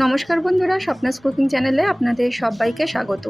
নমস্কার বন্ধুরা, স্বপ্নাস কুকিং চ্যানেলে আপনাদের সবাইকে স্বাগত।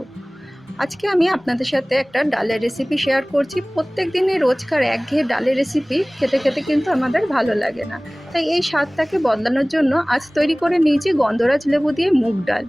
আজকে আমি আপনাদের সাথে একটা ডালের রেসিপি শেয়ার করছি। প্রত্যেক দিনে রোজকার একঘেয়ে ডালের রেসিপি খেতে খেতে কিন্তু আমাদের ভালো লাগে না। তাই এই স্বাদটাকে বদলানোর জন্য আজ তৈরি করে নিয়েছি গন্ধরাজ লেবু দিয়ে মুগ ডাল।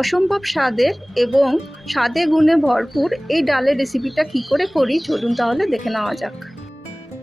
অসম্ভব স্বাদের এবং স্বাদে গুণে ভরপুর এই ডালের রেসিপিটা কী করে করি চলুন তাহলে দেখে নেওয়া যাক।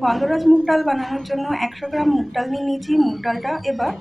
গন্ধরাজ মুগ ডাল বানানোর জন্য একশো গ্রাম মুগ ডাল নিয়ে নিয়েছি। মুগ ডালটা এবার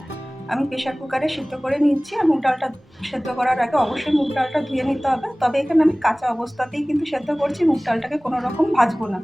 আমি প্রেশার কুকারে সিদ্ধ করে নিচ্ছি আর মুগ ডালটা সেদ্ধ করার আগে অবশ্যই মুগ ডালটা ধুয়ে নিতে হবে। তবে এখানে আমি কাঁচা অবস্থাতেই কিন্তু সেদ্ধ করছি, মুগ ডালটাকে কোনো রকম ভাজবো না।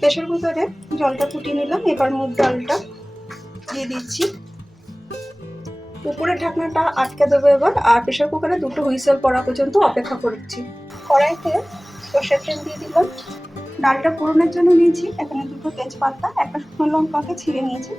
প্রেশার কুকারে জলটা ফুটিয়ে নিলাম, এবার মুগ ডালটা দিয়ে দিচ্ছি। উপরের ঢাকনাটা আটকে দেবো এবার, আর প্রেশার কুকারে দুটো হুইসেল পড়া পর্যন্ত অপেক্ষা করছি। কড়াইতে সর্ষের তেল দিয়ে দিলাম। ডালটা পুরনের জন্য নিয়েছি। এখানে দুটো তেজপাতা, একটা শুকনো লঙ্কাকে ছিঁড়ে নিয়েছি।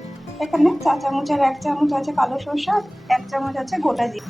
এখানে চা চামচের এক চামচ আছে কালো সরষা এক চামচ আছে গোটা জিরে।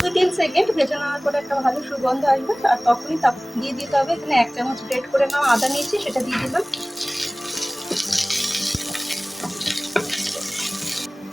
দুই তিন সেকেন্ড ভেজে নেওয়ার পরে একটা ভালো সুগন্ধ আসবে। আর তখনই তা দিয়ে দিতে হবে। এখানে এক চামচ গ্রেট করে নেওয়া আদা নিয়েছি, সেটা দিয়ে দিলাম।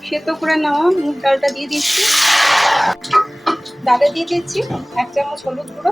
সেদ্ধ করে নেওয়া মুগ ডালটা দিয়ে দিচ্ছি। ডালে দিয়ে দিচ্ছি, এক চামচ হলুদ গুঁড়ো,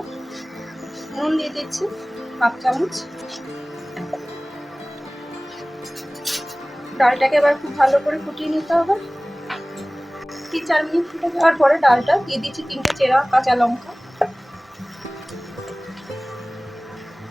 নুন দিয়ে দিচ্ছি, হাফ চামচ। ডালটাকে এবার খুব ভালো করে ফুটিয়ে নিতে হবে। তিন চার মিনিট ফুটে যাওয়ার পরে ডালটা দিয়ে দিচ্ছি তিনটে চেরা কাঁচা লঙ্কা।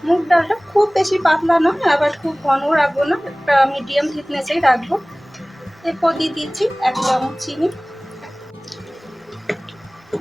মুগ ডালটা খুব বেশি পাতলা নয় আবার খুব ঘনও রাখব না, একটা মিডিয়াম থিকনেসেই রাখব। এরপর দিয়ে দিচ্ছি এক চামচ চিনি।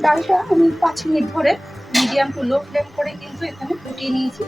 ডালটা আমি পাঁচ মিনিট ধরে মিডিয়াম টু লো ফ্লেম করে কিন্তু এখানে ফুটিয়ে নিয়েছি।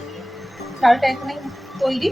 ডালটা এখানে তৈরি।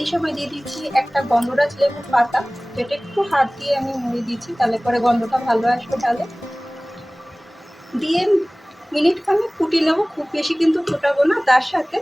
এই সময় দিয়ে দিচ্ছি একটা গন্ধরাজ লেবুর পাতা। যেটা একটু হাত দিয়ে আমি মুড়ে দিচ্ছি, তাহলে পরে গন্ধটা ভালো আসবে ডালে। দিয়ে মিনিট খানে ফুটিয়ে নেব, খুব বেশি কিন্তু ফোটাবো না। তার সাথে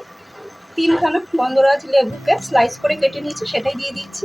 তিনখানা গন্ধরাজ লেবুকে স্লাইস করে কেটে নিয়েছি, সেটাই দিয়ে দিচ্ছি।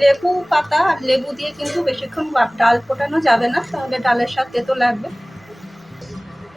লেবু পাতা আর লেবু দিয়ে কিন্তু বেশিক্ষণ ডাল ফোটানো যাবে না, তাহলে ডালের স্বাদ তেতো লাগবে।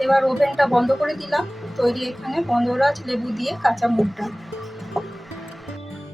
এবার ওভেনটা বন্ধ করে দিলাম, তৈরি এখানে গন্ধরাজ লেবু দিয়ে কাঁচা মুগ ডাল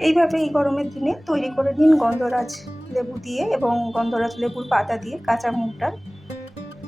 এইভাবে এই গরমের দিনে তৈরি করে নিন গন্ধরাজ লেবু দিয়ে এবং গন্ধরাজ লেবুর পাতা দিয়ে কাঁচা মুগ ডাল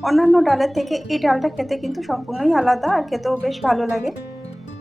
অন্যান্য ডালের থেকে এই ডালটা খেতে কিন্তু সম্পূর্ণই আলাদা আর খেতেও বেশ ভালো লাগে।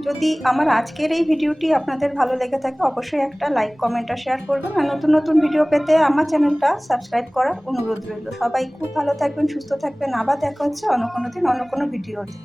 যদি আমার আজকের এই ভিডিওটি আপনাদের ভালো লেগে থাকে, অবশ্যই একটা লাইক কমেন্ট আর শেয়ার করবেন। আর নতুন নতুন ভিডিও পেতে আমার চ্যানেলটা সাবস্ক্রাইব করার অনুরোধ রইল। সবাই খুব ভালো থাকবেন, সুস্থ থাকবেন। আবার দেখা হচ্ছে অন্য কোনো দিন, অন্য কোনো ভিডিওতে